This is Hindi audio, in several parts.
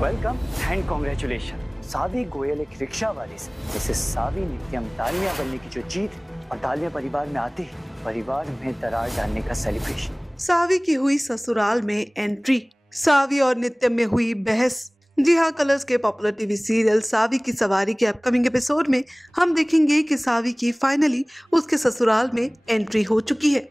Welcome and congratulation Saavi Goyal एक रिक्शा वाले से जैसे सावी नित्यम तालियाँ बनने की जो जीत और तालियाँ परिवार में आते ही, परिवार में दरार डालने का सेलिब्रेशन सावी की हुई ससुराल में एंट्री सावी और नित्यम में हुई बहस। जी हाँ कलर्स के पॉपुलर टीवी सीरियल सावी की सवारी के अपकमिंग एपिसोड में हम देखेंगे कि सावी की फाइनली उसके ससुराल में एंट्री हो चुकी है।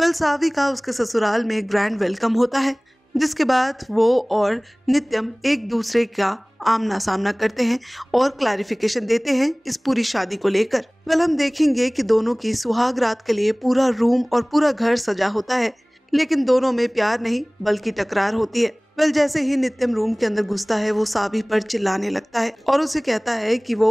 वेल सावी का उसके ससुराल में ग्रैंड वेलकम होता है। जिसके बाद वो और नित्यम एक दूसरे का आमना सामना करते हैं और क्लैरिफिकेशन देते हैं इस पूरी शादी को लेकर। वेल हम देखेंगे कि दोनों की सुहाग रात के लिए पूरा रूम और पूरा घर सजा होता है, लेकिन दोनों में प्यार नहीं, बल्कि टकरार होती है। वेल जैसे ही नित्यम रूम के अंदर घुसता है, वो सावी पर चिल्लाने लगता है और उसे कहता है कि वो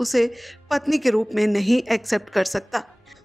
उसे पत्नी के रूप में नहीं एक्सेप्ट कर सकता।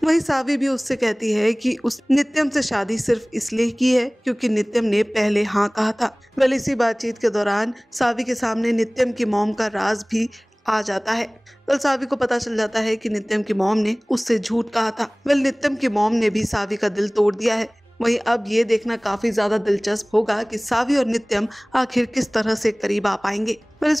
वही सावी भी उससे कहती है कि उस नित्यम से शादी सिर्फ़ इसलिए की है क्योंकि नित्यम ने पहले हाँ कहा था। वेल इसी बातचीत के दौरान सावी के सामने नित्यम की मोम का राज भी आ जाता है। वेल सावी को पता चल जाता है कि नित्यम की मोम ने उससे झूठ कहा था। वेल नित्यम की मोम ने भी सावी का दिल तोड़ दिया है। वहीं अब ये देखना काफ़ी ज़्यादा दिलचस्प होगा कि सावी और नित्यम आखिर किस तरह से करीब आ पाएँगे। पर इस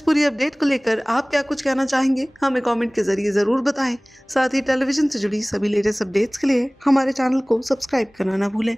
पूरी अपडेट को लेकर आप क्या कुछ कहना चाहेंगे, हमें कमेंट के ज़रिए ज़रूर बताएँ। साथ ही टेलीविज़न से जुड़ी सभी लेटेस्ट अपडेट्स के लिए हमारे चैनल को सब्सक्राइब करना ना भूलें।